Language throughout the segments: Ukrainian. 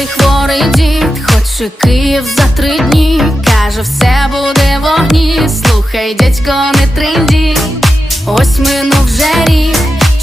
старий хворий дід, хоче Київ за три дні. Каже, все буде в огні. Слухай, дядько, не тринді. Ось минув вже рік,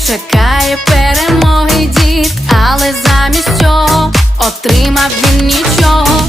чекає перемоги дід, але замість цього отримав він нічого.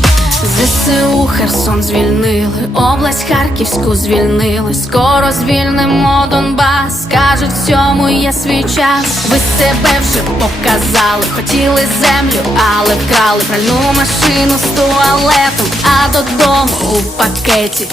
ЗСУ Херсон звільнили, область Харківську звільнили. Скоро звільнимо Донбас. Кажуть, в цьому є свій час. Ви себе вже показали, хотіли землю, але вкрали пральну машину з туалетом, а додому. У пакеті,